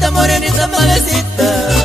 madrecita, morenita, madrecita.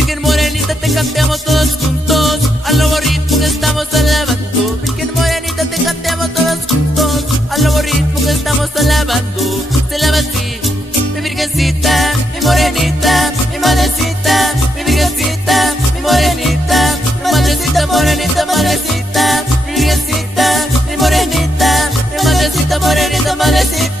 Morenita, mi madrecita, mi virgencita, mi morenita, mi madrecita, morenita, madrecita, mi virgencita, mi morenita, mi madrecita, morenita, madrecita.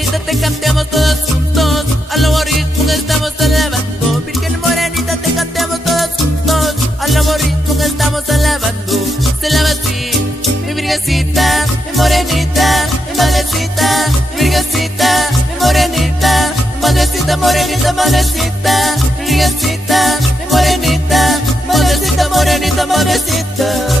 Madrecita, morenita, madrecita, mi morenita, madrecita, morenita, madrecita.